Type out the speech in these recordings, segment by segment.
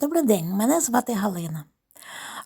Добрий день, мене звати Галина.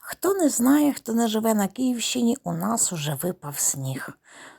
Хто не знає, хто не живе на Київщині, у нас уже випав сніг.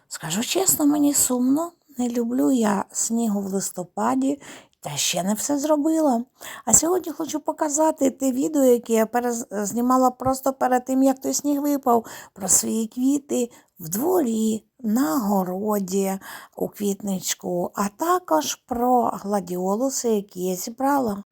Скажу чесно, мені сумно. Не люблю я снігу в листопаді, та ще не все зробила. А сьогодні хочу показати те відео, яке я перез... знімала просто перед тим, як той сніг випав, про свої квіти в дворі, на городі, у квітничку, а також про гладіолуси, які я зібрала.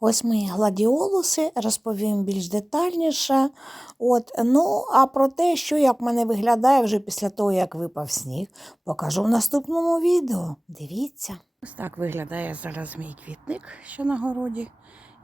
Ось мої гладіолуси, розповім більш детальніше. От, ну, а про те, що як мене виглядає вже після того, як випав сніг, покажу в наступному відео. Дивіться. Ось так виглядає зараз мій квітник, що на городі.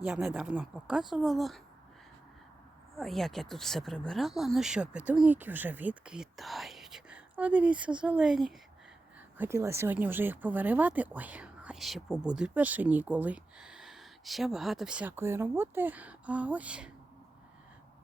Я недавно показувала, як я тут все прибирала. Ну що, петуніки вже відквітають. Але дивіться, зелені. Хотіла сьогодні вже їх повиривати. Ой, хай ще побудуть, перше ніколи. Ще багато всякої роботи, а ось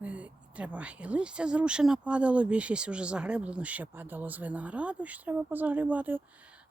е, треба і листя зрушена падало, більшість вже загреблено, ще падало з винограду, що треба позагрібати.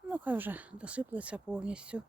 Ну, хай вже досиплеться повністю.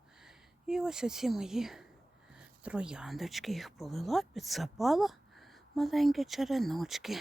І ось оці мої трояндочки. Їх полила, підсапала маленькі череночки.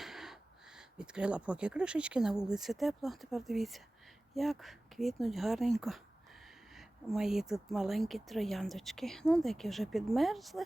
Відкрила поки кришечки, на вулиці тепло. Тепер дивіться, як квітнуть гарненько мої тут маленькі трояндочки. Ну, деякі вже підмерзли.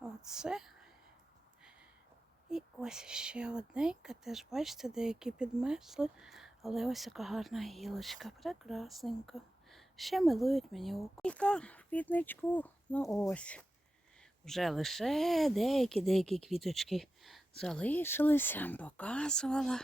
Оце. І ось ще одненька, теж бачите, деякі підмерзли, але ось яка гарна гілочка, прекрасненька. Ще милують мені око. Яка в квітничку, ну ось. Вже лише деякі-деякі квіточки залишилися, показувала.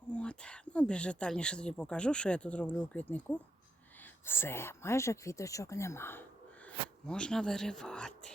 От. Ну, більш детальніше тоді покажу, що я тут роблю у квітнику. Все, майже квіточок нема. Можна виривати.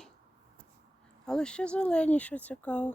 Але ще зелені, що цікаво.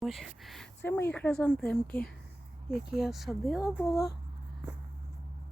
Ось це мої хризантемки, які я садила була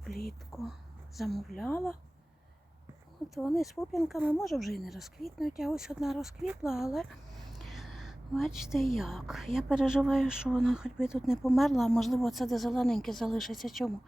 влітку, замовляла. От вони з пупінками, може вже і не розквітнуть, а ось одна розквітла, але бачите як. Я переживаю, що вона хоч би тут не померла, а можливо це де зелененьке залишиться. Чому?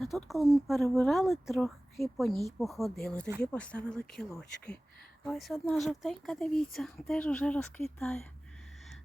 Та тут, коли ми перебирали, трохи по ній походили, тоді поставили кілочки. Ось одна жовтенька, дивіться, теж вже розквітає.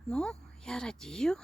Ну, я радію.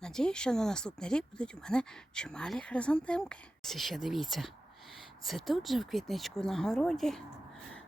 Надію, що на наступний рік будуть у мене чималі хризантемки. Ось ще дивіться, це тут же в квітничку на городі.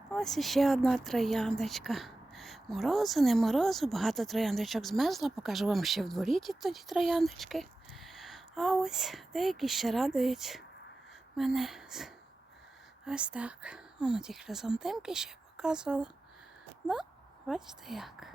Ось іще одна трояндочка. Морозу, не морозу, багато трояндочок змерзло, покажу вам ще в дворі тоді трояндочки. А ось деякі ще радують мене. Ось так. Воно ті хризантемки ще показувала. Ну, бачите як.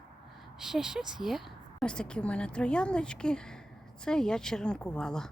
Ще щось є. Ось такі в мене трояндочки. Це я черенкувала.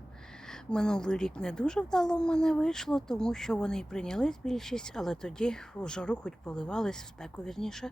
Минулий рік не дуже вдало в мене вийшло, тому що вони й прийнялись більшість, але тоді в жару хоч поливались, в спеку вірніше,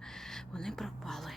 вони пропали.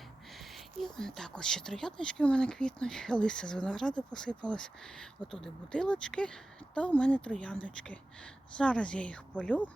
І так ось ще трояндочки у мене квітнуть, листя з винограду посипалось. Отуди бутилочки, то у мене трояндочки. Зараз я їх полю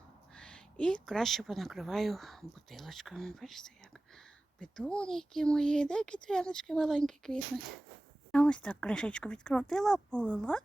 і краще понакриваю бутилочками. Бачите, як петуніки мої, деякі трояндочки маленькі квітнуть. А ось так кришечку відкрутила, полила.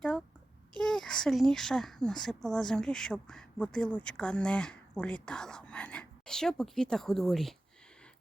Так, і сильніше насипала землі, щоб бутилочка не улітала у мене. Що по квітах у дворі?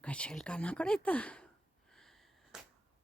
Качелька накрита.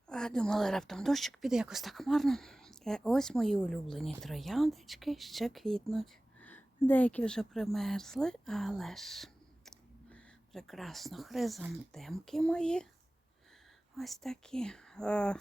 А, Думала, раптом дощик піде якось так хмарно. Е, Ось мої улюблені трояндочки ще квітнуть. Деякі вже примерзли, але ж прекрасно хризантемки мої. Ось такі. Е,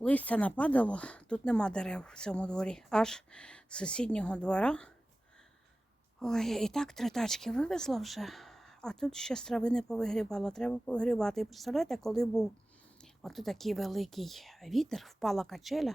Листя нападало, тут нема дерев в цьому дворі, аж з сусіднього двора. Ой, і так три тачки вивезла вже, а тут ще з трави не повигрібала, треба повигрібати. І представляєте, коли був отут такий великий вітер, впала качеля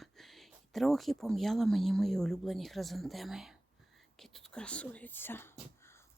і трохи пом'яла мені мої улюблені хризантеми, які тут красуються.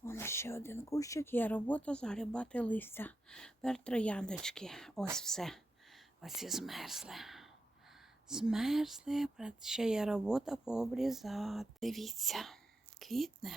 Вон ще один кущик, є робота загрібати листя. Тепер трояндочки. Ось все. Ось і змерзли. Змерзли, ще є робота пообрізати. Дивіться, квітне.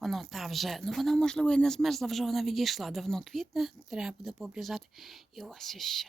Воно та вже, ну вона, можливо, і не змерзла, вже вона відійшла. Давно квітне, треба буде пообрізати. І ось іще.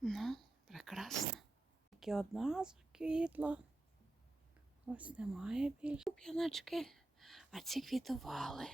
Ну, прекрасно. Тільки одна заквітла. Ось немає більше п'яночки. А ці квітували.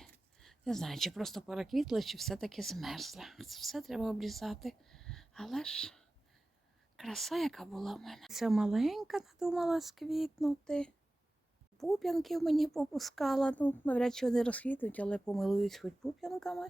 Не знаю, чи просто переквітли, чи все-таки змерзли. Це все треба обрізати. Але ж краса, яка була в мене. Ця маленька надумала сквітнути. Пуп'янків мені попускала. Ну, навряд чи вони розквітнуть, але помилуюсь хоч пуп'янками.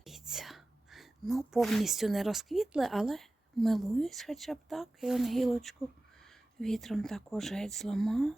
Ну, повністю не розквітли, але милуюсь хоча б так. І он гілочку вітром також геть зламало.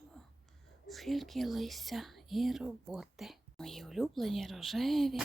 Скільки листя і роботи. Мої улюблені рожеві.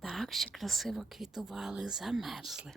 Так ще красиво квітували, замерзли.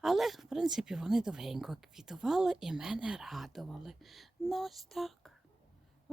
Але, в принципі, вони довгенько квітували і мене радували. Ну, ось так.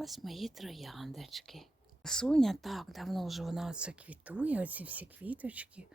Ось мої трояндочки. Суня так давно вже вона оце квітує, оці всі квіточки.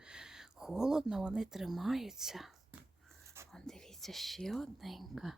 Холодно, вони тримаються. Вон, дивіться, ще одненька.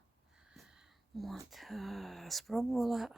От, е, спробувала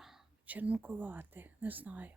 чернкувати, не знаю.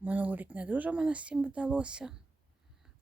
Минулий рік не дуже мене з цим вдалося.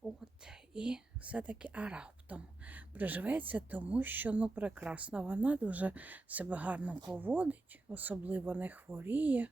От, і все-таки а раптом приживеться, тому що ну прекрасно вона дуже себе гарно поводить, особливо не хворіє.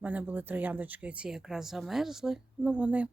У мене були трояндочки, ці якраз замерзли. Ну, вони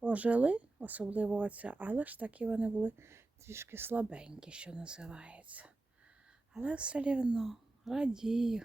ожили, особливо оця, але ж такі вони були трішки слабенькі, що називається. Але все рівно радію.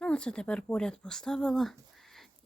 Ну, це тепер поряд поставила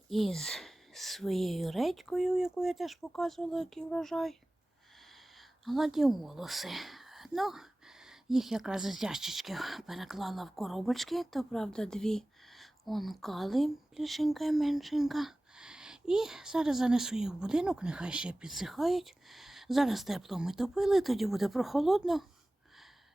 із своєю редькою, яку я теж показувала, який врожай. Гладіолуси. Ну, їх якраз з ящичків переклала в коробочки, то правда дві онкали, більшенька і меншенька. І зараз занесу їх в будинок, нехай ще підсихають. Зараз тепло ми топили, тоді буде прохолодно.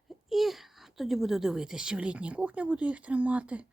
І тоді буду дивитися, чи в літній кухні буду їх тримати,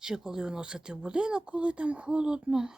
чи коли вносити в будинок, коли там холодно,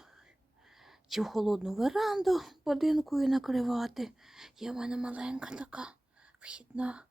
чи в холодну веранду будинкою накривати. Є в мене маленька така вхідна.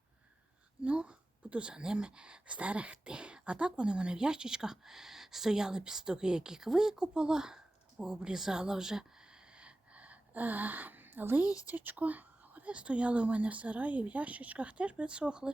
Ну, буду за ними стерегти. А так вони в мене в ящичках стояли підстоки, яких викопала, пообрізала вже е, листячко. Вони стояли у мене в сараї, в ящичках, теж підсохли.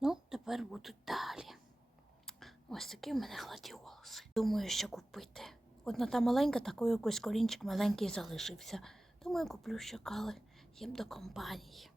Ну, тепер будуть далі. Ось такі в мене гладіолуси. Думаю, що купити. Одна та маленька, такий якийсь корінчик маленький залишився. Тому я куплю ще кали їм до компанії.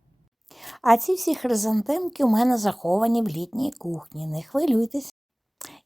А ці всі хризантемки у мене заховані в літній кухні. Не хвилюйтесь.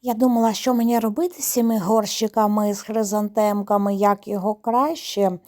Я думала, що мені робити з цими горщиками з хризантемками, як його краще.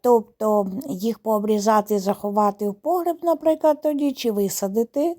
Тобто їх пообрізати заховати в погреб, наприклад, тоді, чи висадити.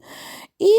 І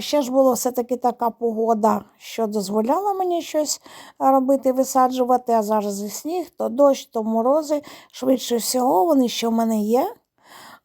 ще ж була все-таки така погода, що дозволяла мені щось робити, висаджувати, а зараз і сніг, то дощ, то морози. Швидше всього, вони що в мене є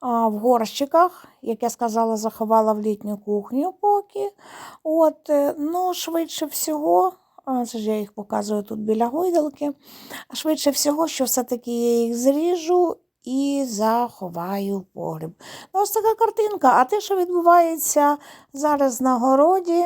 в горщиках, як я сказала, заховала в літню кухню поки. От, е, ну, швидше всього, це ж я їх показую тут біля гойдалки. Швидше всього, що все-таки я їх зріжу і заховаю в погріб. Ну, ось така картинка. А те, що відбувається зараз на городі,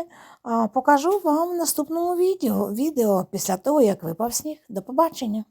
покажу вам в наступному відео, відео після того, як випав сніг. До побачення!